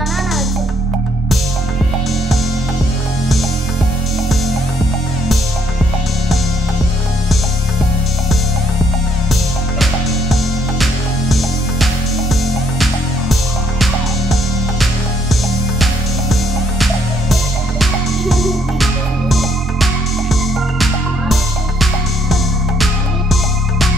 banana.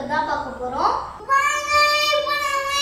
வாங்க, தான் பார்க்க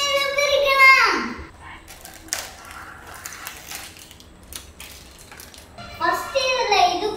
இதை பிரிக்கலாம். இது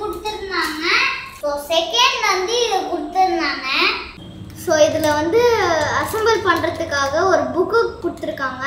வந்து இது கொடுத்துருந்தாங்க. ஸோ இதில் வந்து அசெம்பிள் பண்ணுறதுக்காக ஒரு புக்கு கொடுத்துருக்காங்க.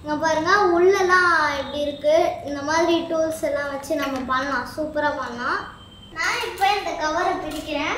இங்கே பாருங்கள் உள்ளெல்லாம் எப்படி இருக்குது இந்த மாதிரி டூல்ஸ் எல்லாம் வச்சு நம்ம பண்ணலாம். சூப்பராக பண்ணலாம். நான் இப்போ இந்த கவரை பிரிக்கிறேன்.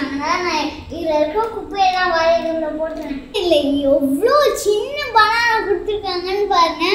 கொடுத்துருக்காங்க நான் இதில் இருக்க குப்பையெல்லாம் வர இதில் போட்டுறேன். இல்லை எவ்வளோ சின்ன பனானா கொடுத்துருக்காங்கன்னு பாருங்க.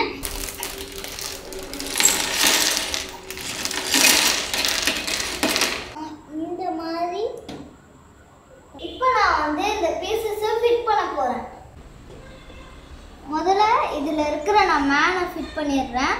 இந்த மாதிரி. இப்போ நான் வந்து இந்த பீசஸை ஃபிட் பண்ண போகிறேன் முதல்ல இதில் இருக்கிற நான் மேலே ஃபிட் பண்ணிடுறேன்.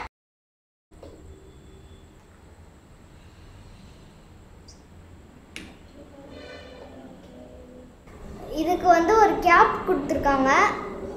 இதுக்கு வந்து ஒரு கேப் கொடுத்துருக்காங்க.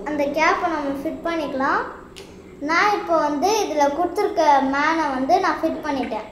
அந்த கேப்பை நம்ம ஃபிட் பண்ணிக்கலாம். நான் இப்போ வந்து இதில் கொடுத்துருக்க மேனை வந்து நான் ஃபிட் பண்ணிட்டேன்.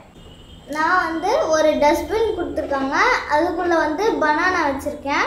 நான் வந்து ஒரு டஸ்ட்பின் கொடுத்துருக்காங்க. அதுக்குள்ளே வந்து பனானா வச்சுருக்கேன்.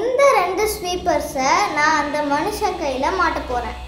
இந்த ரெண்டு ஸ்வீப்பர்ஸை நான் அந்த மனுஷன் கையில் மாட்ட போகிறேன்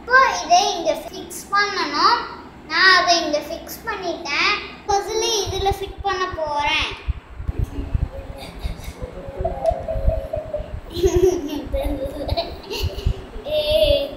இப்போ இதை இங்கே ஃபிக்ஸ் பண்ணணும். நான் அதை இங்கே ஃபிக்ஸ் பண்ணிட்டேன். பசில் இதில் ஃபிட் பண்ண போகிறேன்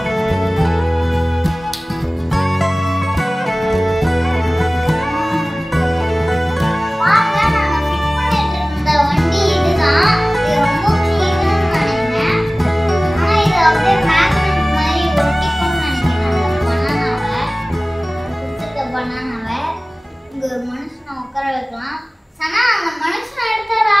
இருக்கலாம் சனா அந்த மனுஷன் எடுத்தாரா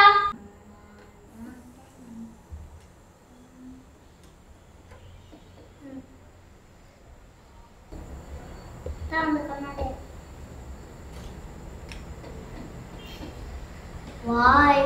வாய்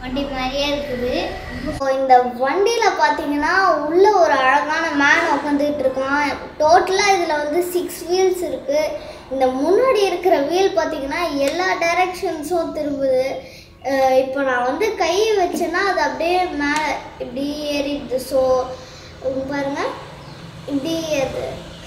வண்டி மாதிரியே இருக்குது. இப்போ இந்த வண்டியில் பார்த்தீங்கன்னா உள்ள ஒரு அழகான மேன் உட்காந்துட்டு இருக்கான். டோட்டலாக இதில் வந்து சிக்ஸ் வீல்ஸ் இருக்குது இந்த முன்னாடி இருக்கிற வீல் பார்த்தீங்கன்னா எல்லா டைரக்ஷன்ஸும் திரும்புது. இப்போ நான் வந்து கை வச்சேன்னா அது அப்படியே மேலே இப்படி ஏறிடுது. ஸோ பாருங்கள் இப்படி ஏறுது.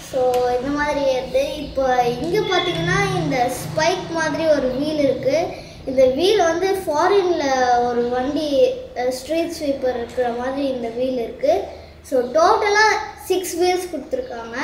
ஸோ இந்த மாதிரி ஏறுது. இப்போ இங்கே பார்த்தீங்கன்னா இந்த ஸ்பைக் மாதிரி ஒரு வீல் இருக்குது இந்த வீல் வந்து ஃபாரினில் ஒரு வண்டி ஸ்ட்ரீட் ஸ்வீப்பர் இருக்கிற மாதிரி இந்த வீல் இருக்குது ஸோ டோட்டலாக சிக்ஸ் வீல்ஸ் கொடுத்துருக்காங்க.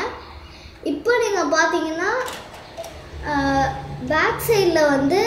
இப்போ நீங்கள் பார்த்தீங்கன்னா பேக் சைடில் வந்து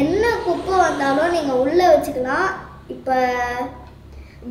என்ன குப்பை வந்தாலும் நீங்கள் உள்ளே வச்சுக்கலாம். இப்போ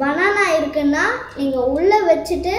பனானா இருக்குன்னா நீங்கள் உள்ளே வச்சுட்டு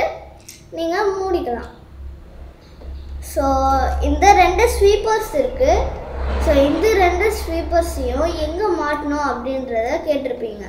நீங்கள் மூடிக்கலாம். ஸோ இந்த ரெண்டு ஸ்வீப்பர்ஸ் இருக்குது ஸோ இந்த ரெண்டு ஸ்வீப்பர்ஸையும் எங்கே மாட்டணும் அப்படின்றத கேட்டிருப்பீங்க.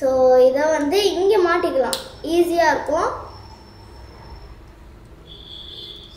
ஸோ இதை வந்து இங்கே மாட்டிக்கலாம். ஈஸியாக இருக்கும்.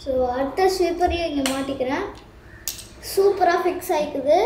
ஸோ அடுத்த ஸ்வீப்பரையும் இங்கே மாட்டிக்கிறேன். சூப்பராக ஃபிக்ஸ் ஆகிக்குது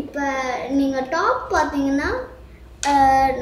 இப்போ நீங்கள் டாப் பார்த்தீங்கன்னா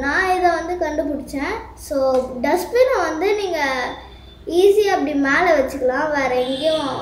நான் இதை வந்து கண்டுபிடிச்சேன். ஸோ டஸ்ட்பினை வந்து நீங்கள் ஈஸியாக அப்படி மேலே வச்சுக்கலாம். வேறு எங்கேயும்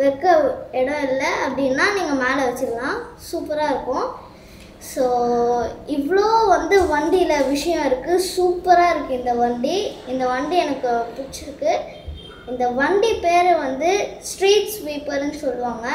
வைக்க இடம் இல்லை. அப்படின்னா நீங்கள் மேலே வச்சுக்கலாம். சூப்பராக இருக்கும். ஸோ இவ்வளோ வந்து வண்டியில் விஷயம் இருக்குது சூப்பராக இருக்குது இந்த வண்டி. இந்த வண்டி எனக்கு பிடிச்சிருக்கு. இந்த வண்டி பேர் வந்து ஸ்ட்ரீட் ஸ்வீப்பர்னு சொல்லுவாங்க.